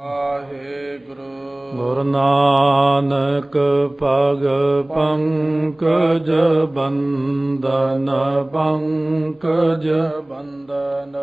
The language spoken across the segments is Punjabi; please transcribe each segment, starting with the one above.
ਵਾਹਿਗੁਰੂ। ਗੁਰੂ ਨਾਨਕ ਪਗ ਪੰਕਜ ਬੰਦਨ ਪੰਕਜ ਬੰਦਨ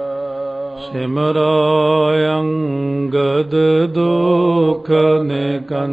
ਸਿਮਰੋ ਅੰਗਦ ਦੁਖ ਨਿਕੰਦਨ।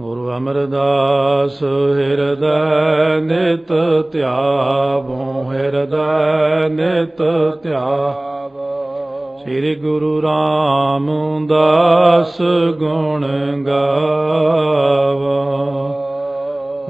ਗੁਰੂ ਅਮਰਦਾਸ ਹਿਰਦੈ ਨਿਤ ਧਿਆਵੋ, ਹਿਰਦੈ ਨਿਤ ਧਿਆਵੋ। ਸ੍ਰੀ ਗੁਰੂ ਰਾਮਦਾਸ ਗੁਣ ਗਾਵਾ।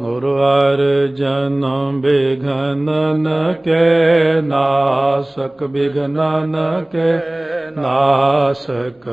ਗੁਰੂ ਅਰਜਨ ਬਿਘਨਨ ਕੇ ਨਾਸਕ ਬਿਘਨਨ ਕੇ ਨਾਸਕ।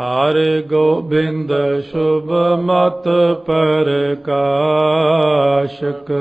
ਹਰ ਗੋਬਿੰਦ ਸ਼ੁਭ ਮਤ ਪ੍ਰਕਾਸ਼ਕ।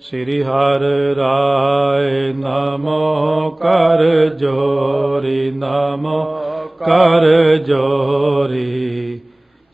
ਸ੍ਰੀ ਹਰ ਰਾਏ ਨਮੋ ਕਰ ਜੋਰੀ, ਨਮੋ ਕਰ ਜੋਰੀ।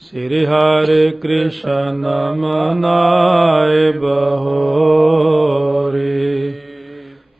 ਸ੍ਰੀ ਹਰਿ ਕ੍ਰਿਸ਼ਨ ਮਨਾਏ ਬਹੋਰੀ।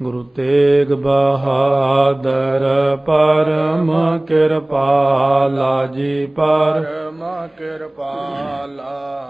ਗੁਰੂ ਤੇਗ ਬਹਾਦਰ ਪਰਮ ਕਿਰਪਾਲਾ ਜੀ ਪਰ ਪਰਮ ਕਿਰਪਾਲਾ।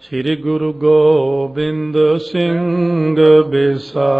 ਸ੍ਰੀ ਗੁਰੂ ਗੋਬਿੰਦ ਸਿੰਘ ਬਿਸਾਲਾ।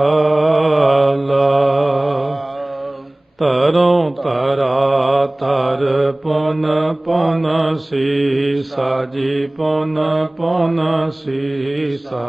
ਤਰੋਂ ਤਰਾ ਤਰ ਪੁਨ ਪੁਨ ਸੀਸਾ, ਜੀ ਪੁਨ ਪੁਨ ਸੀਸਾ।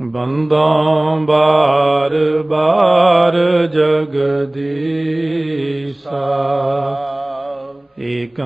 ਬੰਦੋਂ ਬਾਰ ਬਾਰ ਜਗਦੀ ਏਕ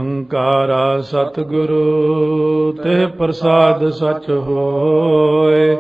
ਸਤਿਗੁਰੂ ਤੇ ਪ੍ਰਸਾਦ ਸਚ ਹੋਏ।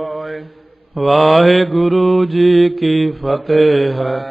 ਵਾਹਿਗੁਰੂ ਜੀ ਕੀ ਫਤਿਹ ਹੈ,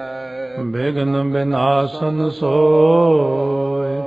ਬਿਗਨ ਬਿਨਾਸਨ ਸੋਏ।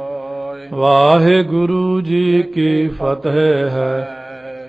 ਵਾਹਿਗੁਰੂ ਜੀ ਕੀ ਫਤਿਹ ਹੈ,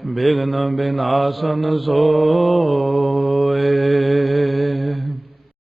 ਬਿਗਨ ਬਿਨਾਸਨ ਸੋਏ।